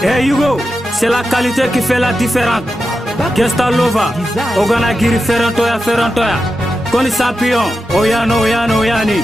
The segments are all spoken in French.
Hey Hugo, c'est la qualité qui fait la différence. Gesta Lova, Ogana Giri Ferrantoya Ferrantoya. Koni Sampion, Oyano Oyano Oyani.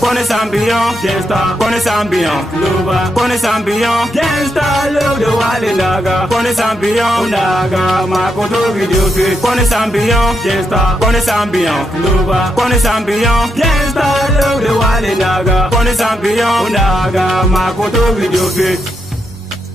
pones ambition, gangsta, pones ambition, luba, pones ambition, gangsta, lodo walindaga, pones ambition, naga, makoto videoke, pones ambition, gangsta, pones ambition, luba, pones ambition, gangsta, lodo walindaga, pones ambition, naga, makoto videoke,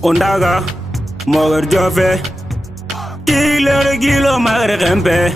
ondaga, moger jofe, kilo kilo magre gempe,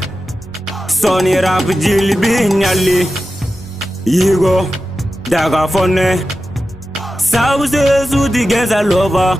Sony rap jilbi nyali, yigo. Daga fonne Sause suti genza lova.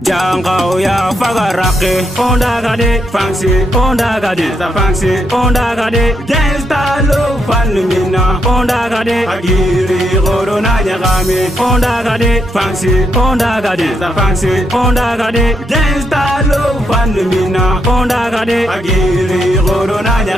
Janga oya faga rake. Onda gade. Fansi Onda gade. Za fansi Onda gade. Gangsta lo fan mina. Onda gade. Agiri goro na nyagami Onda gade. Fansi Onda gade. Za fansi Onda gade. Gangsta lo fan mina. Onda gade. Agiri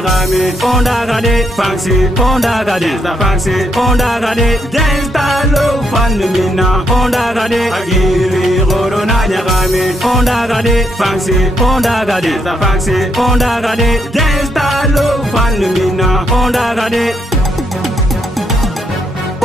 nyagami Onda gade fansi Onda gade. Fansi Onda gade Gangsta lo fan mina Onda gade. Agiri goro na nyagami Onda gade. Fancy Onda gade. Fancy Onda gade Gangsta lo fan mina Onda gade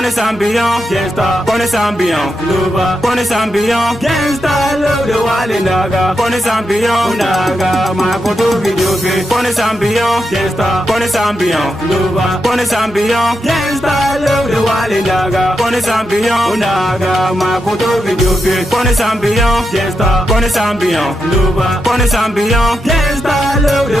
les ambiants, gangsta, con les ambiants, luba, con les ambiants, gangsta, love the wale naga, con les ambiants, naga, ma koto videoke, con les ambiants, gangsta, con les ambiants, luba, con les ambiants, gangsta, love the wale naga, con les ambiants, naga, ma koto videoke, con les ambiants, gangsta, con les ambiants, luba, con les ambiants, gangsta, love the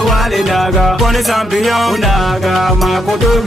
wale naga, con les ambiants, naga, ma koto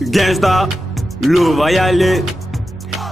gangsta. Lova yale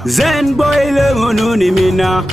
Zen boy le monuni mina.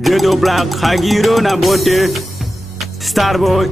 Ghetto Black Hagiro na bote. Starboy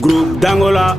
Group Dangola.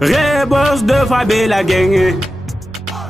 Rebos de Fabela Genge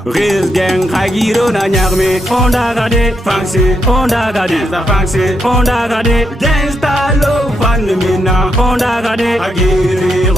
Riz Gang Hagiro na nyarme. Onda gade Fancy Onda gade Za Fancy Onda gade Gangsta fan mina. Onda gade Hagiri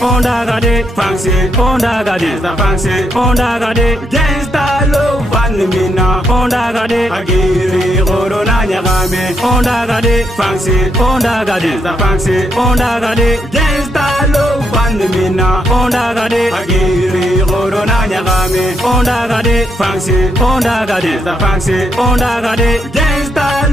Onda gade, fancy, on dagade, fancy, Onda gade, gangsta love van mina, Onda gade, agiri rodona nyagame, Onda gade, fancy, on dagade, fancy, Onda gade, gangsta love van mina, Onda gade, agiri rodona nyagame, Onda gade, fancy, on dagade, fancy, Onda gade, gangsta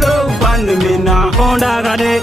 love van mina, Onda gade.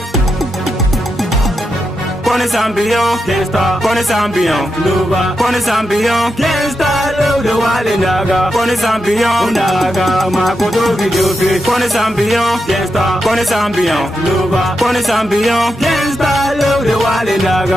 Connais ambiant, gangsta. Connais ambiant, Nova. Connais ambiant, gangsta. Lodo wale naga. Connais ambiant, naga. Ma kodo video fi. Connais ambiant, gangsta. Connais ambiant, Nova. Connais ambiant, gangsta.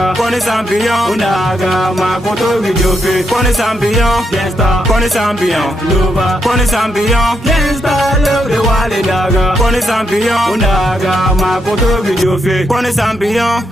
Fiesta Kone champion Unaga Makoto Gijofe Kone champion Fiesta Kone champion Luba Kone champion Fiesta Love the Wale Daga Kone champion Unaga Makoto Gijofe Kone champion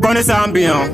Kone champion.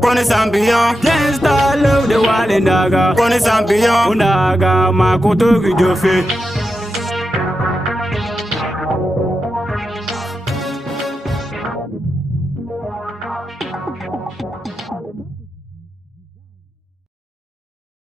Kone champion Fiesta Love the Wale Daga Kone champion Unaga Makoto Gijofe